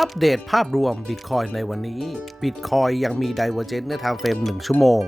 อัปเดตภาพรวม Bitcoin ในวันนี้ Bitcoin ยังมี Divergence ใน Time Frame 1ชั่วโมง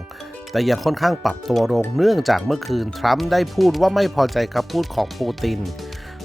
แต่ยังค่อนข้างปรับตัวลงเนื่องจากเมื่อคืน ทรัมป์ได้พูดว่าไม่พอใจคำพูดของปูติน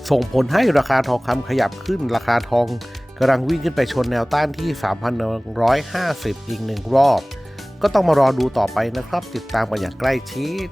ส่งผลให้ราคาทองคำขยับขึ้นราคาทองกำลังวิ่งขึ้นไปชนแนวต้านที่ 3,150 อีกหนึ่งรอบ ก็ต้องมารอดูต่อไปนะครับ ติดตามกันอย่างใกล้ชิด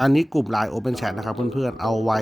อันนี้กลุ่ม Line Open Chat นะครับเพื่อนๆ เอาไว้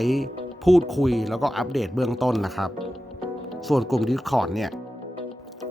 พูดคุยแล้วก็อัปเดตเบื้องต้นนะครับ ส่วนกลุ่ม Discord เนี่ย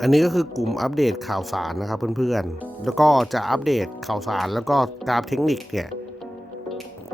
อันนี้ก็คือกลุ่มอัปเดตข่าวสารนะครับเพื่อนๆ แล้วก็จะอัปเดตข่าวสารแล้วก็กราฟเทคนิคเนี่ย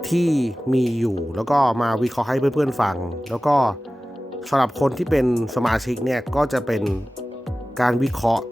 ที่มีอยู่แล้วก็มาวิเคราะห์ให้เพื่อนๆฟัง แล้วก็สำหรับคนที่เป็นสมาชิกเนี่ยก็จะเป็นการวิเคราะห์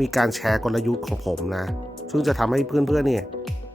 มีการแชร์กลยุทธ์ของผมนะ ซึ่งจะทำให้เพื่อนๆเนี่ย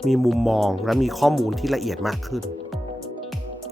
มีมุมมองและมีข้อมูลที่ละเอียดมากขึ้น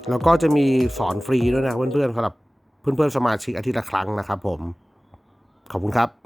แล้วก็จะมีสอนฟรีด้วยนะเพื่อนๆสำหรับเพื่อนๆสมาชิกอาทิตย์ละครั้งนะครับผม ขอบคุณครับ